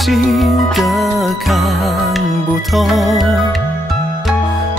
心的看不透，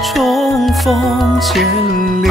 重逢千里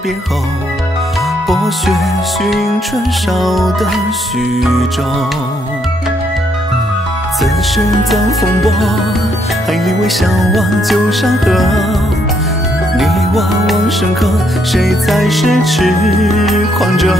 别后，薄雪寻春少的徐州，此生遭风波？还以为笑忘旧山河，你我往生客，谁才是痴狂者？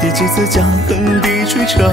第几次将横笛吹彻？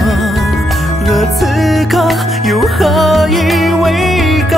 而此刻又何以为歌？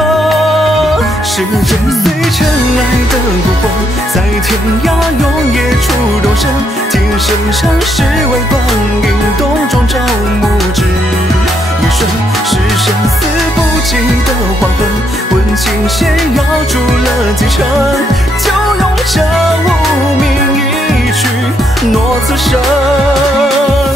时间随尘埃的孤魂，在天涯永夜处容身。天生上世外光阴洞中朝暮只一瞬，是生死不羁的黄昏。问情仙遥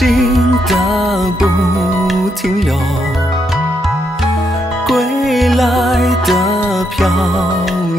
心的不停留，归来的飘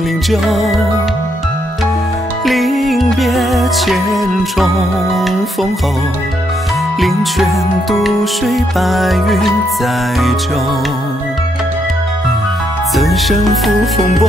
零酒，临别前重逢后，林泉渡水，白云载酒。此生赴风波，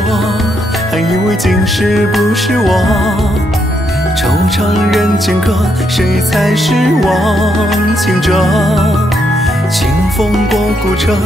还以为今世不是我。惆怅人间客，谁才是忘情者？清风过古城，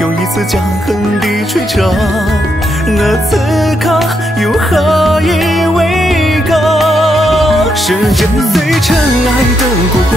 又一次将横笛吹彻。而此刻又何以为歌？时间随尘埃的孤魂，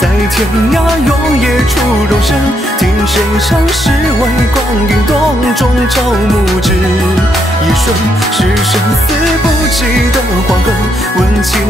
在天涯永夜处容身。听谁唱世外光阴洞中朝暮只一瞬，是生死不。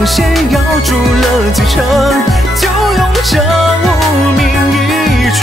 问情仙遥筑了几程，就用这无名一曲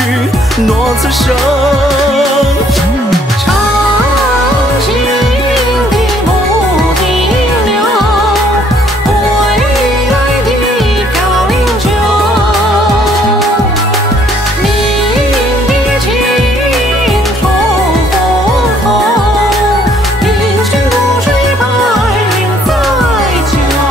诺此生。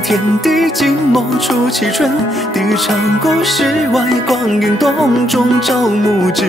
天地静默处凄春。低唱过世外光阴洞中朝暮只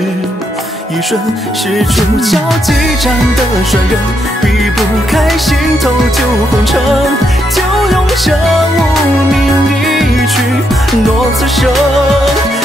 一瞬，是出鞘激战的帅人，避不开心头旧红尘，就用这无名一曲诺此生。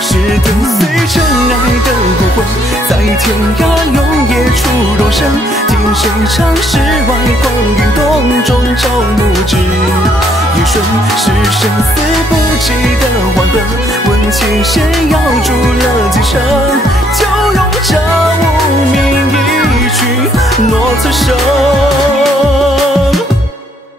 是跟随尘埃的孤魂，在天涯永夜处容身。听谁唱世是生死不羁的黄昏。问情仙遥筑了几生，就用这无名一曲诺此生。